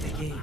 Peguei.